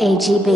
AGB.